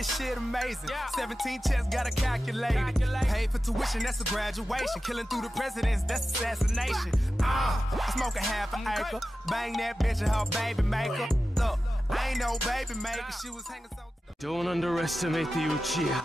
this shit amazing. 17 checks, got a calculator. Paid for tuition, that's a graduation. Killing through the presidents, that's assassination. Ah, I smoke a half an acre. Bang that bitch and her baby maker. Look, I ain't no baby maker. She was hanging so. Don't underestimate the Uchiha.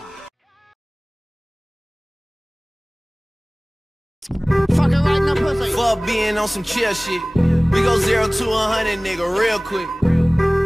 Fucking right in the pussy. Fuck being on some chill shit. We go zero to a hundred, nigga, real quick.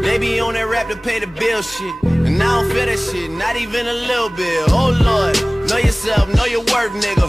They be on that rap to pay the bill shit. And I don't feel that shit, not even a little bit. Oh lord, know yourself, know your worth, nigga.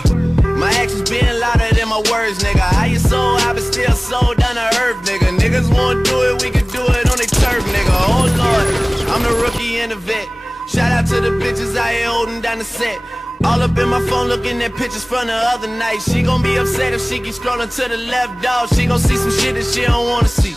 My actions being louder than my words, nigga. How you so I been still so down to earth, nigga. Niggas wanna do it, we can do it on the turf, nigga. Oh lord, I'm the rookie and the vet. Shout out to the bitches out here holding down the set. All up in my phone looking at pictures from the other night. She gon' be upset if she keep scrolling to the left, dog. She gon' see some shit that she don't wanna see.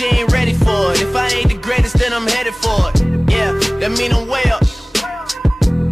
She ain't ready for it. If I ain't the greatest, then I'm headed for it. Yeah, that mean I'm way up.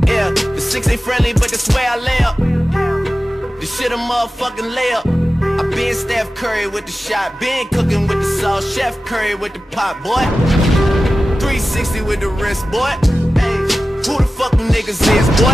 Yeah, the six ain't friendly, but that's where I lay up. This shit a motherfucking layup. I been Steph Curry with the shot, been cooking with the sauce, Chef Curry with the pot, boy. 360 with the wrist, boy. Hey, who the fuck them niggas is, boy?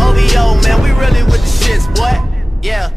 OVO, man, we really with the shits, boy. Yeah,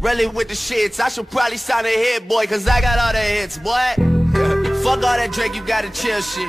really with the shits. I should probably sign a hit, boy, cause I got all the hits, boy. Fuck all that Drake, you gotta chill shit.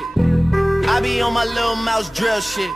I be on my Lil Mouse drill shit.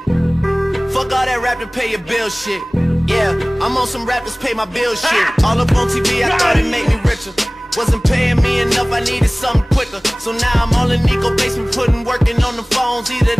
Fuck all that rap to pay your bill shit. Yeah, I'm on some rappers pay my bill shit. All up on TV, I thought it made me richer. Wasn't paying me enough, I needed something quicker. So now I'm all in Nico basement, putting working on the phones. Either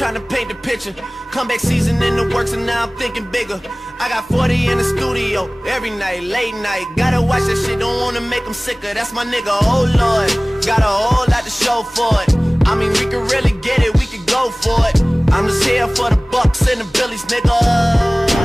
trying to paint the picture. Comeback season in the works, and now I'm thinking bigger. I got 40 in the studio every night, late night. Gotta watch that shit, don't wanna make them sicker. That's my nigga, oh lord. Got a whole lot to show for it. I mean, we can really get it, we can go for it. I'm just here for the bucks and the billies, nigga.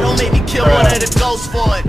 Don't make me kill one of the ghosts for it.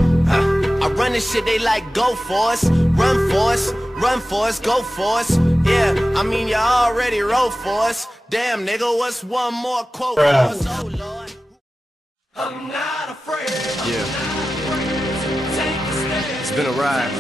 I run this shit, they like go for us, run for us, run for us, go for us. Yeah, I mean you already wrote for us. Damn, nigga, what's one more quote? Oh Lord. I'm not afraid. Yeah. It's been a ride.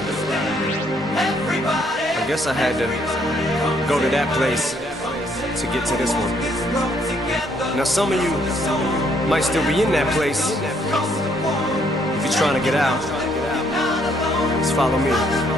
I guess I had to go to that place to get to this one. Now some of you might still be in that place. If you're trying to get out, just follow me.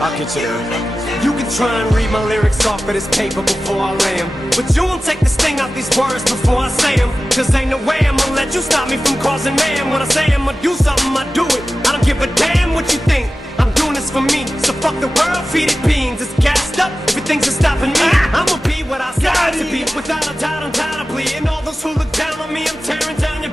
I'll get you can try and read my lyrics off of this paper before I lay 'em, But you won't take the sting out these words before I say 'em. Cause ain't no way I'ma let you stop me from causing man. When I say I'ma do something, I do it. I don't give a damn what you think. I'm doing this for me. So fuck the world, feed it beans. It's gassed up, everything's are stopping me. I'ma be what I said to be. Without a doubt, undoubtedly. And all those who look down on me, I'm tearing down your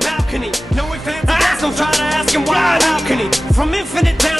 balcony. No or buts, don't try to ask him why, how can he? From infinite down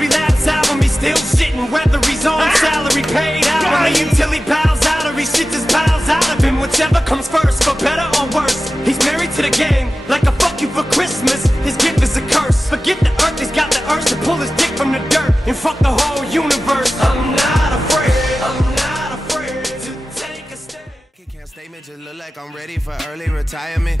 Whichever comes first, for better or worse. He's married to the game, like a fuck you for Christmas. His gift is a curse. Forget the earth, he's got the urge to pull his dick from the dirt and fuck the whole universe. I'm not afraid, I'm not afraid to take a stand. Can't statement just look like I'm ready for early retirement.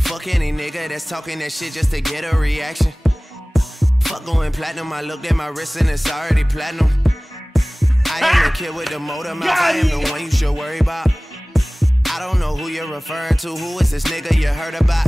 Fuck any nigga that's talking that shit just to get a reaction. Fuck going platinum, I looked at my wrist and it's already platinum. I am the kid with the motor mouth, I am the one you should worry about. I don't know who you're referring to, who is this nigga you heard about?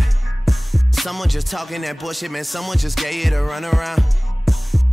Someone just talking that bullshit, man, someone just gave you the run around.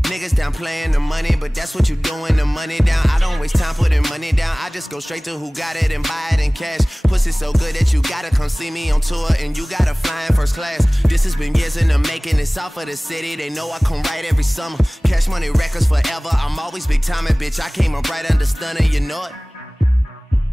Niggas down playing the money, but that's what you doing, the money down. I don't waste time putting money down. I just go straight to who got it and buy it in cash. Pussy so good that you gotta come see me on tour and you gotta fly in first class. This has been years in the making. It's off of the city. They know I come right every summer. Cash money records forever. I'm always big time and bitch. I came up right under Stunna, you know it.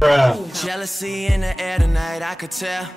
Jealousy in the air tonight, I could tell.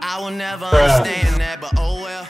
I will never understand that, but oh well.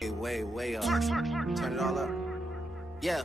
Way, way, way up. Turn it all up. Yeah.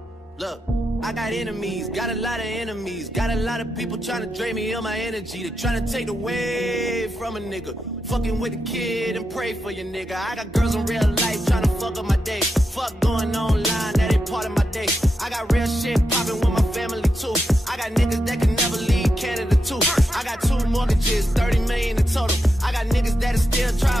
Look, I got enemies, got a lot of enemies, got a lot of people trying to drain me of my energy. They trying to take away from a nigga. Fucking with a kid and pray for your nigga. I got girls in real life trying to fuck up my day. Fuck going online, that ain't part of my day. I got real shit popping with my family too. I got niggas that can never leave Canada too. I got two mortgages, 30 million in total. I got niggas that still try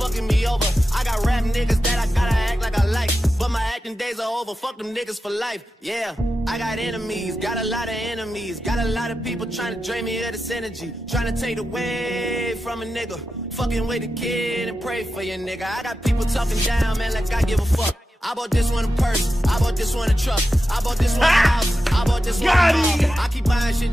fucking me over. I got rap niggas that I gotta act like I like, but my acting days are over. fuck them niggas for life. Yeah, I got enemies, got a lot of enemies. Got a lot of people trying to drain me of this energy. Trying to take away from a nigga. Fucking with the kid and pray for your nigga. I got people talking down, man, like I give a fuck. I bought this one a purse. I bought this one a truck. I bought this one a house. I bought this one a car. I keep buying shit,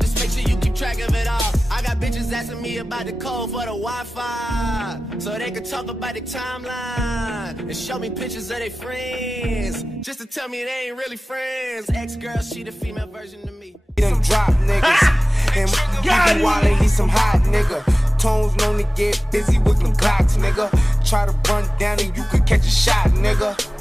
just make sure you keep track of it all. I got bitches asking me about the code for the Wi-Fi. So they can talk about the timeline. And show me pictures of their friends. Just to tell me they ain't really friends. Ex-girl, she the female version of me. Them drop niggas. and even Wally, he some hot nigga. Tones known to get busy with them Glocks, nigga. Try to run down and you could catch a shot, nigga.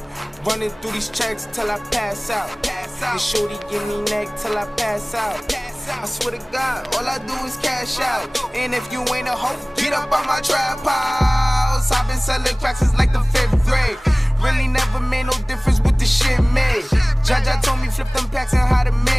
Running through these checks till I pass out. Pass out. And shorty give me neck till I pass out. Pass out. I swear to God, all I do is cash out. And if you ain't a hoe, get up on my trap house. I've been selling cracks since like the fifth grade. Really never made no difference with the shit made. Jaja told me flip them packs and how to maintain.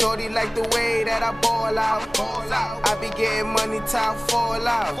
Shorty like the way that I ball out. Ball out. I be getting money I fall out.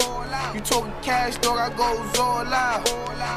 You talking cash, dog, I goes all out.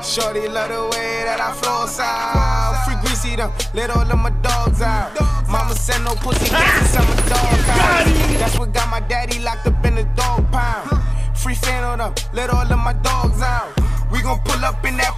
Shorty love the way that I floss out. Free greasy them, let all of my dogs out. Mama send no pussy, guess I'm a dog out. That's what got my daddy locked up in the dog pound. Free fan on them, let all of my dogs out. We gon' pull up in that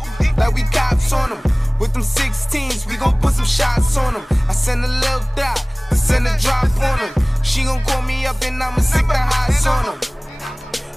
me up and I'ma stick the hots on them.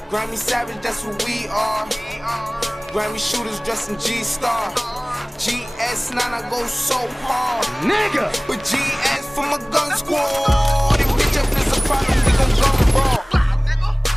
Grammy Savage, that's what we are. Grammy shooters dressed in G-Star. GS9, I go so hard. Nigga! But GS for my gun squad. And bitch, if there's a problem, we gon' gun ball.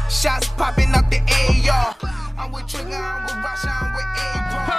Shots popping out the AR. I'm with Trigger, I'm with Rasha, I'm with A-Ball.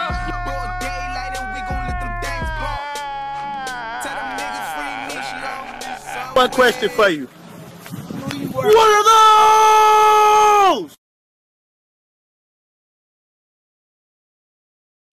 Broad daylight and we gon' let them things ball. Tell them niggas free me, yo. One question for you. What are those?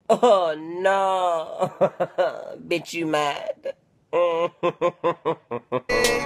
Oh no. Bitch, you mad. Hey,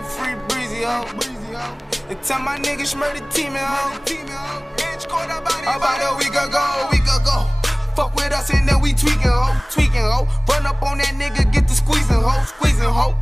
free breezy, ho. Breezy, ho. And tell my niggas murder team, ho. Bitch, caught up about a week ago, week ago. Fuck with us and then we tweaking, ho. Tweaking, ho. Run up on that nigga, get the squeezing, ho. Squeezing, ho.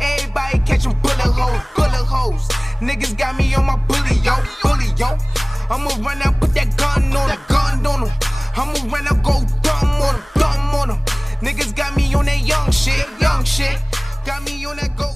Everybody catch catching bullet holes, bullet holes. Niggas got me on my bully, yo, bully, yo. I'ma run out, put that gun on him, gun on him. I'ma run out, go dumb on him, dumb on him. Niggas got me on that young shit, young shit. Got me on that go.